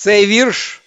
Цей вірш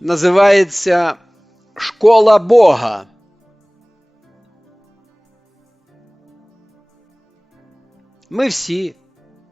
називається Школа Бога. Ми всі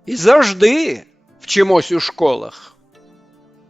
і завжди вчимось у школах.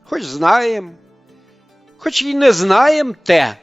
Хоч знаємо, хоч і не знаємо те.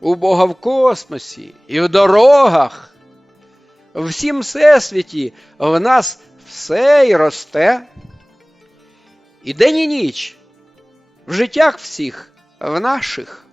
У Бога в космосі і в дорогах, в всім всесвіті в нас все й росте. І день і ніч в життях всіх, в наших.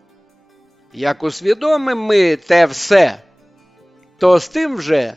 Як усвідомим ми те все, то з тим вже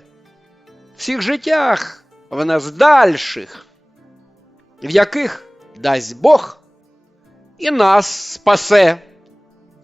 всіх життях в нас дальших, в яких дасть Бог і нас спасе,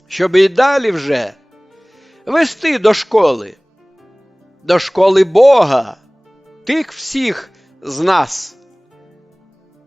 щоб і далі вже вести до школи, до школи Бога, тих всіх з нас,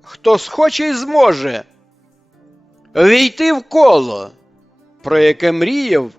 хто схоче і зможе війти в коло, про яке мріяв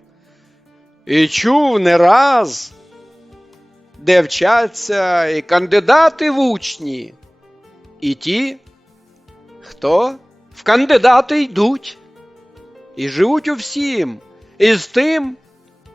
і чув не раз, де вчаться і кандидати в учні, і ті, хто в кандидати йдуть, і живуть у всім, і з тим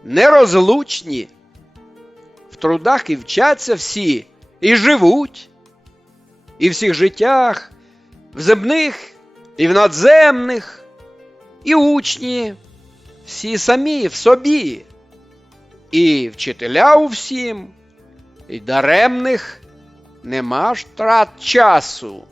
нерозлучні. В трудах і вчаться всі, і живуть, і всіх життях, в земних і в надземних, і учні, всі самі в собі, і вчителя у всім, і даремних нема ж трат часу,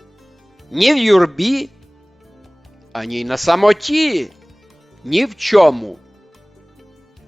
ні в юрбі, ані на самоті, ні в чому.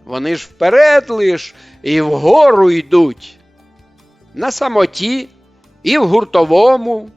Вони ж вперед лиш і вгору йдуть, на самоті і в гуртовому,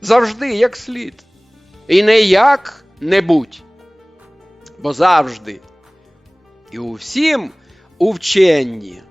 завжди як слід, і не як-небудь, бо завжди, і у всім у вченні,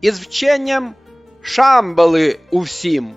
і з вченням шамбали у всім,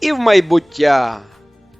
і в майбуття,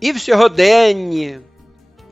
і в сьогоденні,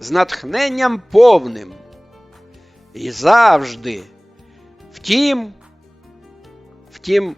з натхненням повним. І завжди. Втім, втім,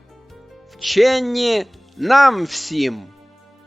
вченні нам всім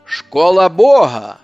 школа Бога,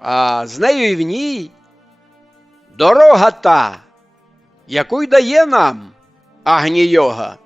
а з нею і в ній дорога та, яку й дає нам Агні-йога.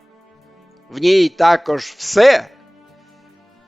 В ній також все,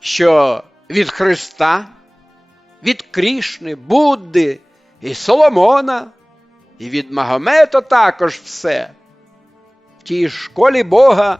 що від Христа, від Крішни, Будди і Соломона. І від Магомета також все. В тій школі Бога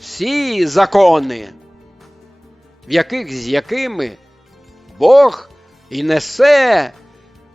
всі закони, в яких з якими Бог і несе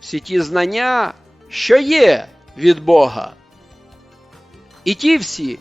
всі ті знання, що є від Бога. І ті всі,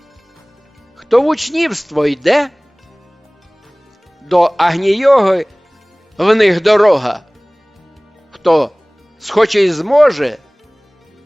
хто в учнівство йде, до Агнійоги в них дорога, хто схоче і зможе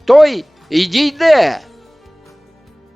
той і дійде.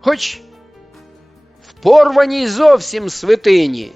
Хоч в порваній зовсім святині,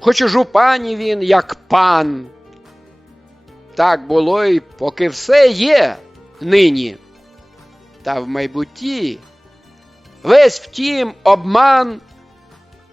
хоч у жупані він, як пан. Так було й поки все є нині. Та в майбутті весь втім обман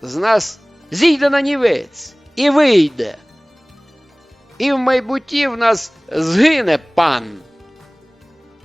з нас зійде на нівець і вийде. І в майбутті в нас згине пан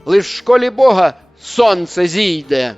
лиш в школі Бога сонце зійде,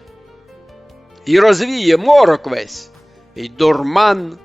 і розвіє морок весь, і дурман.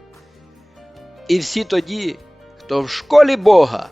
І всі тоді, хто в школі Бога,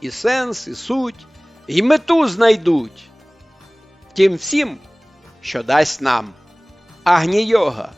і сенс, і суть, і мету знайдуть, тим всім, що дасть нам Агні-йога.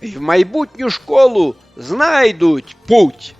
І в майбутню школу знайдуть путь.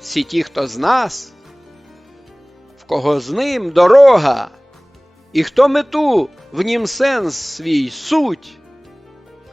Всі ті, хто з нас в кого з ним дорога, і хто мету в нім сенс свій суть,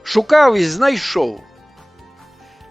шукав і знайшов.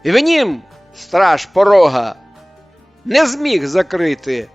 І в нім страж порога не зміг закрити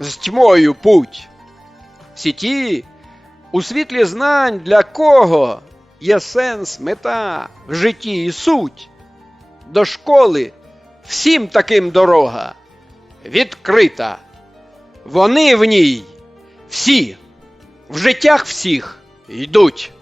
з тьмою путь. Всі ті у світлі знань для кого є сенс, мета в житті і суть. До школи всім таким дорога відкрита. Вони в ній всі, в життях всіх йдуть.